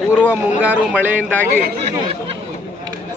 ಪೂರ್ವ ಮುಂಗಾರು ಮಳೆಯಿಂದಾಗಿ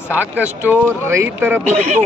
ಸಾಕಷ್ಟು ರೈತರ ಬದುಕು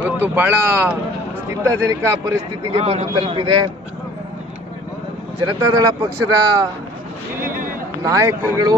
ಇವತ್ತು ಬಹಳ ಸ್ಥಿತಜನಕ ಪರಿಸ್ಥಿತಿಗೆ ಬಂದು ತಲುಪಿದೆ. ಜನತಾದಳ ಪಕ್ಷದ ನಾಯಕರುಗಳು,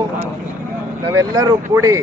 ನಾವೆಲ್ಲರೂ ಕೂಡಿ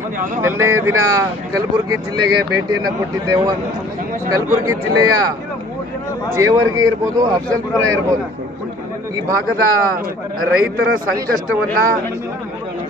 ನಿನ್ನೆ ದಿನ ಕಲಬುರಗಿ ಜಿಲ್ಲೆಗೆ ಭೇಟಿಯನ್ನು ಕೊಟ್ಟಿದ್ದೆವು. ಕಲಬುರಗಿ ಜಿಲ್ಲೆಯ ಜೇವರ್ಗಿ ಇರ್ಬೋದು ಅಫ್ಜಲ್ಪುರ ಇರ್ಬೋದು. ಈ ಭಾಗದ ರೈತರ ಸಂಕಷ್ಟವನ್ನ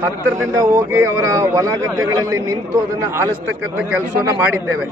ಹತ್ತಿರದಿಂದ ಹೋಗಿ ಅವರ ಹೊಲ ಗದ್ದೆಗಳಲ್ಲಿ ನಿಂತು ಅದನ್ನು ಆಲಿಸ್ತಕ್ಕಂಥ ಕೆಲಸವನ್ನ ಮಾಡಿದ್ದೇವೆ.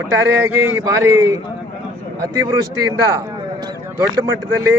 ಒಟ್ಟಾರೆಯಾಗಿ ಈ ಬಾರಿ ಅತಿವೃಷ್ಟಿಯಿಂದ ದೊಡ್ಡ ಮಟ್ಟದಲ್ಲಿ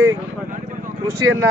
ಕೃಷಿಯನ್ನ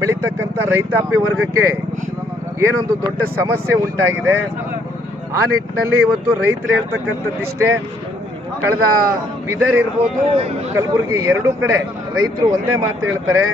ಬೆಳೀತಕ್ಕಂಥ ರೈತಾಪಿ ವರ್ಗಕ್ಕೆ ಏನೊಂದು ದೊಡ್ಡ ಸಮಸ್ಯೆ ಉಂಟಾಗಿದೆ. ಆ ನಿಟ್ಟಿನಲ್ಲಿ ಇವತ್ತು ರೈತರು ಹೇಳ್ತಕ್ಕಂಥದ್ದಿಷ್ಟೇ ಕಳೆದ ಬಿದರ್ ಇರ್ಬೋದು, ಕಲಬುರಗಿ ಎರಡೂ ಕಡೆ ರೈತರು ಒಂದೇ ಮಾತು ಹೇಳ್ತಾರೆ.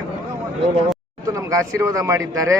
ನಮ್ಗೆ ಆಶೀರ್ವಾದ ಮಾಡಿದ್ದಾರೆ.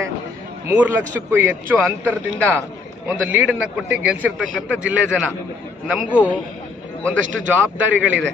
ಮೂರು ಲಕ್ಷಕ್ಕೂ ಹೆಚ್ಚು ಅಂತರದಿಂದ ಒಂದು ಲೀಡನ್ನು ಕೊಟ್ಟು ಗೆಲ್ಸಿರ್ತಕ್ಕಂಥ ಜಿಲ್ಲೆ ಜನ. ನಮಗೂ ಒಂದಷ್ಟು ಜವಾಬ್ದಾರಿಗಳಿದೆ.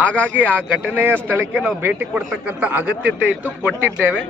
ಹಾಗಾಗಿ ಆ ಘಟನೆಯ ಸ್ಥಳಕ್ಕೆ ನಾವು ಭೇಟಿ ಕೊಡ್ತಕ್ಕಂಥ ಅಗತ್ಯತೆ ಇತ್ತು, ಕೊಟ್ಟಿದ್ದೇವೆ.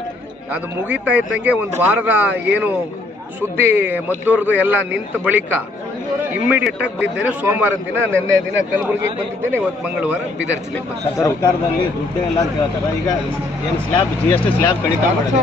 ಅದು ಮುಗಿತಾ ಇದ್ದಂಗೆ ಒಂದು ವಾರದ ಏನು ಸುದ್ದಿ ಮದ್ದೂರ್ದು ಎಲ್ಲ ನಿಂತ ಬಳಿಕ ಇಮ್ಮಿಡಿಯೇಟ್ ಆಗಿ ಬಿದ್ದೇನೆ ಸೋಮವಾರ ದಿನ ನಿನ್ನೆ ದಿನ ಕಲಬುರಗಿಗೆ ಬಂದಿದ್ದೇನೆ. ಇವತ್ತು ಮಂಗಳವಾರ ಬೀದರ್ ಜಿಲ್ಲೆಗೆ ಬಂದಿದ್ದೇನೆ. ಸರ್ಕಾರದಲ್ಲಿ ದುಡ್ಡೇ ಇಲ್ಲ ಅಂತ ಹೇಳ್ತಾರೆ ಈಗ ಏನು slab G S T slab ಕಡಿತ ಮಾಡಿದೆ.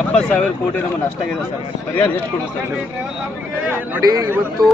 ಎಪ್ಪತ್ತು ಸಾವಿರ ಕೋಟಿ ನಮ್ಮ ನಷ್ಟ ಆಗಿದೆ ಸರ್. ಪರಿಹಾರ ಎಷ್ಟು ಕೊಡು ಸರ್? ನೋಡಿ ಇವತ್ತು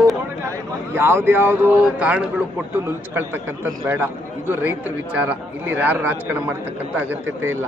ಯಾವ್ದ್ಯಾವ್ದು ಕಾರಣಗಳು ಕೊಟ್ಟು ನುಲ್ಚ್ಕೊಳ್ತಕ್ಕಂಥದ್ದು ಬೇಡ. ಇದು ರೈತರ ವಿಚಾರ. ಇಲ್ಲಿ ಯಾರು ರಾಜಕಾರಣ ಮಾಡ್ತಕ್ಕಂಥ ಅಗತ್ಯತೆ ಇಲ್ಲ.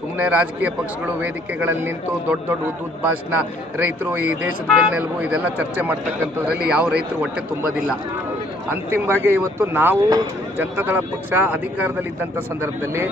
ಸುಮ್ಮನೆ ರಾಜಕೀಯ ಪಕ್ಷಗಳು ವೇದಿಕೆಗಳಲ್ಲಿ ನಿಂತು ದೊಡ್ಡ ದೊಡ್ಡ ಉದ್ದುದ್ ಭಾಷಣ ರೈತರು ಈ ದೇಶದ ಬೆನ್ನೆಲುಬು ಇದೆಲ್ಲ ಚರ್ಚೆ ಮಾಡ್ತಕ್ಕಂಥದ್ರಲ್ಲಿ ಯಾವ ರೈತರು ಹೊಟ್ಟೆ ತುಂಬೋದಿಲ್ಲ. ಅಂತಿಮವಾಗಿ ಇವತ್ತು ನಾವು ಜನತಾದಳ ಪಕ್ಷ ಅಧಿಕಾರದಲ್ಲಿದ್ದಂಥ ಸಂದರ್ಭದಲ್ಲಿ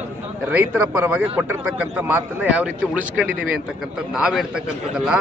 ರೈತರ ಪರವಾಗಿ ಕೊಟ್ಟಿರ್ತಕ್ಕಂಥ ಮಾತನ್ನು ಯಾವ ರೀತಿ ಉಳಿಸ್ಕೊಂಡಿದ್ದೀವಿ ಅಂತಕ್ಕಂಥದ್ದು ನಾವು ಹೇಳ್ತಕ್ಕಂಥದ್ದಲ್ಲ.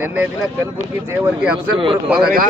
ನಿನ್ನೆ ದಿನ ಕಲಬುರಗಿ ಜೇವರ್ಗಿ ಅಫ್ಜಲ್ಪುರಕ್ಕೆ ಹೋದಾಗ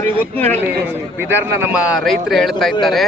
ಇಲ್ಲಿ ಬಿದರ್ನ ನಮ್ಮ ರೈತರು ಹೇಳ್ತಾ ಇದ್ದಾರೆ.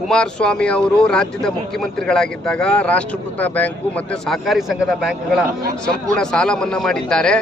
ಕುಮಾರಸ್ವಾಮಿ ಅವರು ರಾಜ್ಯದ ಮುಖ್ಯಮಂತ್ರಿಗಳಾಗಿದ್ದಾಗ ರಾಷ್ಟ್ರೀಕೃತ ಬ್ಯಾಂಕು ಮತ್ತು ಸಹಕಾರಿ ಸಂಘದ ಬ್ಯಾಂಕ್ಗಳ ಸಂಪೂರ್ಣ ಸಾಲ ಮನ್ನಾ ಮಾಡಿದ್ದಾರೆ.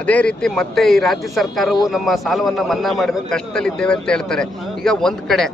ಅದೇ ರೀತಿ ಮತ್ತೆ ಈ ರಾಜ್ಯ ಸರ್ಕಾರವು ನಮ್ಮ ಸಾಲವನ್ನು ಮನ್ನಾ ಮಾಡಬೇಕು ಕಷ್ಟದಲ್ಲಿದ್ದೇವೆ ಅಂತ ಹೇಳ್ತಾರೆ. ಈಗ ಒಂದು ಕಡೆ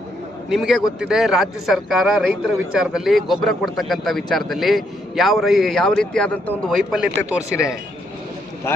ನಿಮಗೆ ಗೊತ್ತಿದೆ ರಾಜ್ಯ ಸರ್ಕಾರ ರೈತರ ವಿಚಾರದಲ್ಲಿ ಗೊಬ್ಬರ ಕೊಡ್ತಕ್ಕಂಥ ವಿಚಾರದಲ್ಲಿ ಯಾವ ರೈ ಯಾವ ರೀತಿಯಾದಂಥ ಒಂದು ವೈಫಲ್ಯತೆ ತೋರಿಸಿದೆ.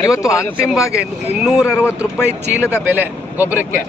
ಇವತ್ತು ಅಂತಿಮವಾಗಿ ಇನ್ನೂರ ಅರವತ್ತು ರೂಪಾಯಿ ಚೀಲದ ಬೆಲೆ ಗೊಬ್ಬರಕ್ಕೆ.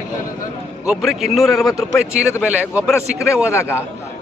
ಗೊಬ್ಬರಕ್ಕೆ ಇನ್ನೂರ ಅರವತ್ತು ರೂಪಾಯಿ ಚೀಲದ ಬೆಲೆ ಗೊಬ್ಬರ ಸಿಕ್ಕದೆ ಹೋದಾಗ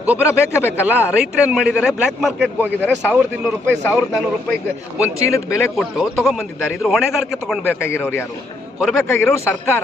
ಗೊಬ್ಬರ ಬೇಕೇ ಬೇಕಲ್ಲ? ರೈತರೇನು ಮಾಡಿದ್ದಾರೆ? ಬ್ಲ್ಯಾಕ್ ಮಾರ್ಕೆಟ್ಗೆ ಹೋಗಿದ್ದಾರೆ. ಸಾವಿರದ ಇನ್ನೂರು ರೂಪಾಯಿ ಸಾವಿರದ ನಾನ್ನೂರು ರೂಪಾಯಿ ಒಂದು ಚೀಲದ ಬೆಲೆ ಕೊಟ್ಟು ತೊಗೊಂಬಂದಿದ್ದಾರೆ. ಇದ್ರ ಹೊಣೆಗಾರಿಕೆ ತೊಗೊಂಡ್ಬೇಕಾಗಿರೋರು ಯಾರು? ಹೊರಬೇಕಾಗಿರೋರು ಸರ್ಕಾರ.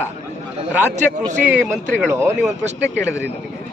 ರಾಜ್ಯ ಕೃಷಿ ಮಂತ್ರಿಗಳು ನೀವು ಒಂದು ಪ್ರಶ್ನೆ ಕೇಳಿದ್ರಿ ನನಗೆ.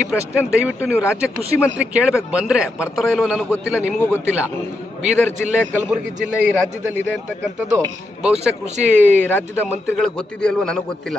ಈ ಪ್ರಶ್ನೆ ದಯವಿಟ್ಟು ನೀವು ರಾಜ್ಯ ಕೃಷಿ ಮಂತ್ರಿ ಕೇಳಬೇಕು. ಬಂದ್ರೆ ಬರ್ತಾರೋ ಇಲ್ವೋ ನನಗೆ ಗೊತ್ತಿಲ್ಲ ನಿಮಗೂ ಗೊತ್ತಿಲ್ಲ. ಬೀದರ್ ಜಿಲ್ಲೆ ಕಲಬುರಗಿ ಜಿಲ್ಲೆ ಈ ರಾಜ್ಯದಲ್ಲಿ ಇದೆ ಅಂತಕ್ಕಂಥದ್ದು ಬಹುಶಃ ಕೃಷಿ ರಾಜ್ಯದ ಮಂತ್ರಿಗಳಿಗೆ ಗೊತ್ತಿದೆಯಲ್ವೋ ನನಗೆ ಗೊತ್ತಿಲ್ಲ.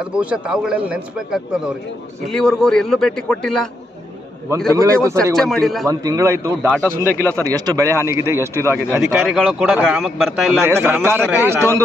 ಅದು ಬಹುಶಃ ತಾವುಗಳೆಲ್ಲ ನೆನೆಸ್ಬೇಕಾಗ್ತದೆ ಅವ್ರಿಗೆ. ಇಲ್ಲಿವರೆಗೂ ಅವ್ರು ಎಲ್ಲೂ ಭೇಟಿ ಕೊಟ್ಟಿಲ್ಲ. ಒಂದ್ ತಿಂಗಳಾಯ್ತು ಚರ್ಚೆ ಒಂದ್ ಮಾಡಿಲ್ಲ. ಒಂದ್ ತಿಂಗಳಾಯ್ತು ಡಾಟಾ ಸುಂದಕ್ಕಿಲ್ಲ ಸರ್. ಎಷ್ಟು ಬೆಳೆ ಹಾನಿಗಿದೆ ಎಷ್ಟು ಇದಾಗಿದೆ. ಅಧಿಕಾರಿಗಳು ಕೂಡ ಗ್ರಾಮಕ್ಕೆ ಬರ್ತಾ ಇಲ್ಲ ಇಷ್ಟೊಂದು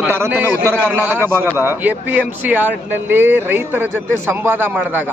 ಉತ್ತರ ಕರ್ನಾಟಕ ಭಾಗದ ಎ ಪಿ ಎಂ ಸಿ ನಲ್ಲಿ ರೈತರ ಜೊತೆ ಸಂವಾದ ಮಾಡಿದಾಗ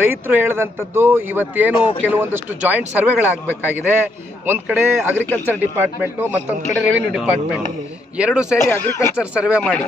ರೈತರು ಹೇಳಿದಂಥದ್ದು ಇವತ್ತೇನು ಕೆಲವೊಂದಷ್ಟು ಜಾಯಿಂಟ್ ಸರ್ವೆಗಳಾಗಬೇಕಾಗಿದೆ. ಒಂದು ಕಡೆ ಅಗ್ರಿಕಲ್ಚರ್ ಡಿಪಾರ್ಟ್ಮೆಂಟು ಮತ್ತೊಂದು ಕಡೆ ರೆವಿನ್ಯೂ ಡಿಪಾರ್ಟ್ಮೆಂಟು ಎರಡು ಸೇರಿ ಅಗ್ರಿಕಲ್ಚರ್ ಸರ್ವೆ ಮಾಡಿ.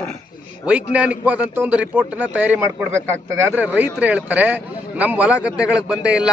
ವೈಜ್ಞಾನಿಕವಾದಂಥ ಒಂದು ರಿಪೋರ್ಟನ್ನು ತಯಾರಿ ಮಾಡಿಕೊಡ್ಬೇಕಾಗ್ತದೆ. ಆದರೆ ರೈತರು ಹೇಳ್ತಾರೆ ನಮ್ಮ ಹೊಲ ಗದ್ದೆಗಳಿಗೆ ಬಂದೇ ಇಲ್ಲ.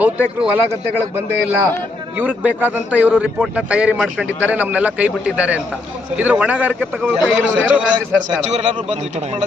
ಬಹುತೇಕರು ಹೊಲ ಗದ್ದೆಗಳಿಗೆ ಬಂದೇ ಇಲ್ಲ. ಇವ್ರಿಗೆ ಬೇಕಾದಂಥ ಇವರು ರಿಪೋರ್ಟ್ನ ತಯಾರಿ ಮಾಡ್ಕೊಂಡಿದ್ದಾರೆ. ನಮ್ಮನ್ನೆಲ್ಲ ಕೈ ಬಿಟ್ಟಿದ್ದಾರೆ ಅಂತ. ಇದ್ರ ಹೊಣೆಗಾರಿಕೆ ತಗೋಬೇಕಾಗಿರೋರು ಯಾರು? ರಾಜ್ಯ ಸರ್ಕಾರ. ಹೋಯ್ತು. ವಾರ್ತಾ